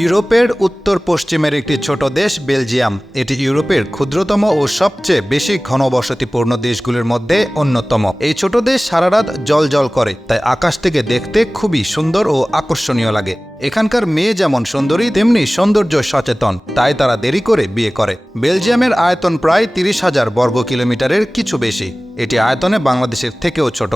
ইউরোপের উত্তর পশ্চিমের একটি ছোট দেশ বেলজিয়াম। এটি ইউরোপের ক্ষুদ্রতম ও সবচেয়ে বেশি ঘনবসতিপূর্ণ দেশগুলির মধ্যে অন্যতম। এই ছোট দেশ সারা রাত জল জল করে, তাই আকাশ থেকে দেখতে খুবই সুন্দর ও আকর্ষণীয় লাগে। এখানকার মেয়ে যেমন সুন্দরী, তেমনি সৌন্দর্য সচেতন। তাই তারা দেরি করে বিয়ে করে। বেলজিয়ামের আয়তন প্রায় তিরিশ হাজার বর্গ কিলোমিটারের কিছু বেশি। এটি আয়তনে বাংলাদেশের থেকেও ছোট।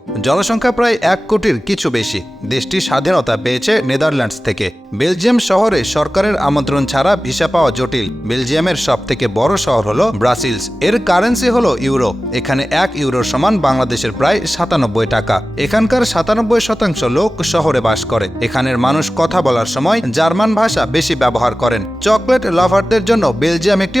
জনসংখ্যা প্রায় এক কোটির কিছু বেশি। দেশটি স্বাধীনতা পেয়েছে নেদারল্যান্ডস থেকে। বেলজিয়াম শহরে সরকারের আমন্ত্রণ ছাড়া ভিসা পাওয়া জটিল। বেলজিয়ামের সব থেকে বড় শহর হলো ব্রাসিলস। এর কারেন্সি হলো ইউরো। এখানে এক ইউরোর সমান বাংলাদেশের প্রায় সাতানব্বই টাকা। এখানকার সাতানব্বই শতাংশ লোক শহরে বাস করে। এখানের মানুষ কথা বলার সময় জার্মান ভাষা বেশি ব্যবহার করেন। চকলেট লাভারদের জন্য বেলজিয়াম একটি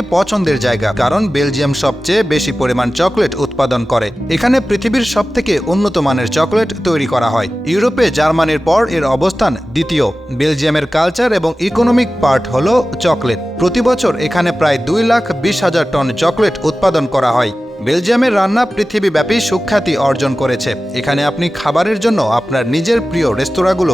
পছন্দের জায়গা, কারণ বেলজিয়াম সবচেয়ে বেশি পরিমাণ চকলেট উৎপাদন করে। এখানে পৃথিবীর সবথেকে উন্নত মানের চকলেট তৈরি করা হয়। ইউরোপে জার্মানির পর এর অবস্থান দ্বিতীয়। বেলজিয়ামের কালচার এবং ইকোনমিক পার্ট হল চকলেট। প্রতি বছর এখানে প্রায় দুই লাখ বিশ হাজার টন চকলেট উৎপাদন করা হয়। বেলজিয়ামের রান্না পৃথিবীব্যাপী সুখ্যাতি অর্জন করেছে। এখানে আপনি খাবারের জন্য আপনার নিজের প্রিয় রেস্তোরাঁগুলো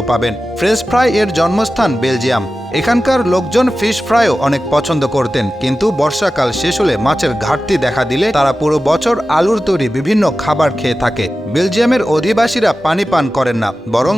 পাবেন। ফ্রেঞ্চ ফ্রাই এর জন্মস্থান বেলজিয়াম। এখানকার লোকজন ফিশ ফ্রাইও অনেক পছন্দ করতেন, কিন্তু বর্ষাকাল শেষ হলে মাছের ঘাটতি দেখা দিলে তারা পুরো বছর আলুর তৈরি বিভিন্ন খাবার খেয়ে থাকে। বেলজিয়ামের অধিবাসীরা পানি পান করেন না, বরং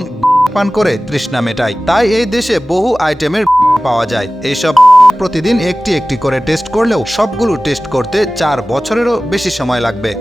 পান করে তৃষ্ণা মেটায়। তাই এই দেশে বহু আইটেমের পাওয়া যায়। এইসব প্রতিদিন একটি একটি করে টেস্ট করলেও সবগুলো টেস্ট করতে চার বছরেরও বেশি সময় লাগবে।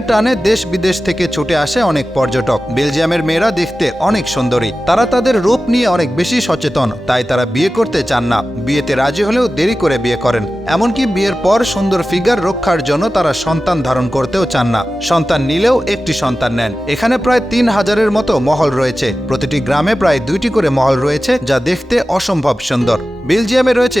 টানে দেশ বিদেশ থেকে ছুটে আসে অনেক পর্যটক। বেলজিয়ামের মেয়েরা দেখতে অনেক সুন্দরী। তারা তাদের রূপ নিয়ে অনেক বেশি সচেতন, তাই তারা বিয়ে করতে চান না। বিয়েতে রাজি হলেও দেরি করে বিয়ে করেন। এমনকি বিয়ের পর সুন্দর ফিগার রক্ষার জন্য তারা সন্তান ধারণ করতেও চান না। সন্তান নিলেও একটি সন্তান নেন। এখানে প্রায় তিন হাজারের মতো মহল রয়েছে। প্রতিটি গ্রামে প্রায় দুইটি করে মহল রয়েছে যা দেখতে অসম্ভব সুন্দর। বেলজিয়ামে রয়েছে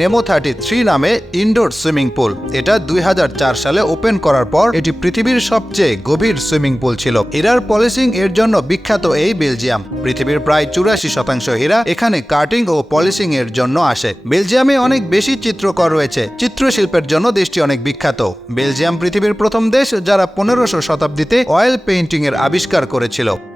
নেমো থার্টি থ্রি নামে ইনডোর সুইমিং পুল। এটা দুই হাজার চার সালে ওপেন করার পর এটি পৃথিবীর সবচেয়ে গভীর সুইমিং পুল ছিল। হীরার পলিশিং এর জন্য বিখ্যাত এই বেলজিয়াম। পৃথিবীর প্রায় চুরাশি শতাংশ হীরা এখানে কাটিং ও পলিশিং এর জন্য আসে। বেলজিয়ামে অনেক বেশি চিত্রকর রয়েছে। চিত্রশিল্পের জন্য দেশটি অনেক বিখ্যাত। বেলজিয়াম পৃথিবীর প্রথম দেশ যারা পনেরোশো শতাব্দীতে অয়েল পেইন্টিং এর আবিষ্কার করেছিল।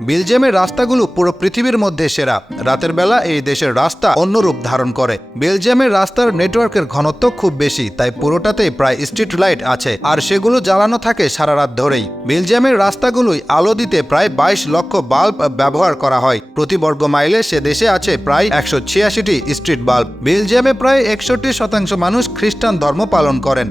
বেলজিয়ামের রাস্তাগুলো পুরো পৃথিবীর মধ্যে সেরা। রাতের বেলা এই দেশের রাস্তা অন্য রূপ ধারণ করে। বেলজিয়ামের রাস্তার নেটওয়ার্কের ঘনত্ব খুব বেশি, তাই পুরোটাতেই প্রায় স্ট্রিট লাইট আছে, আর সেগুলো জ্বালানো থাকে সারা রাত ধরেই। বেলজিয়ামের রাস্তাগুলোই আলো দিতে প্রায় বাইশ লক্ষ বাল্ব ব্যবহার করা হয়। প্রতি বর্গ মাইলে সে দেশে আছে প্রায় একশো ছিয়াশিটি স্ট্রিট বাল্ব। বেলজিয়ামে প্রায় একষট্টি শতাংশ মানুষ খ্রিস্টান ধর্ম পালন করেন।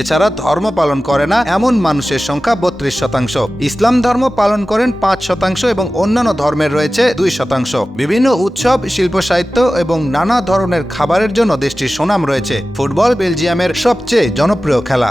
এছাড়া ধর্ম পালন করে না এমন মানুষের সংখ্যা বত্রিশ শতাংশ। ইসলাম ধর্ম পালন করেন পাঁচ শতাংশ এবং অন্যান্য ধর্মের রয়েছে দুই শতাংশ। বিভিন্ন উৎসব, শিল্প সাহিত্য এবং নানা ধরনের খাবারের জন্য দেশটির সুনাম রয়েছে। ফুটবল বেলজিয়ামের সবচেয়ে জনপ্রিয় খেলা।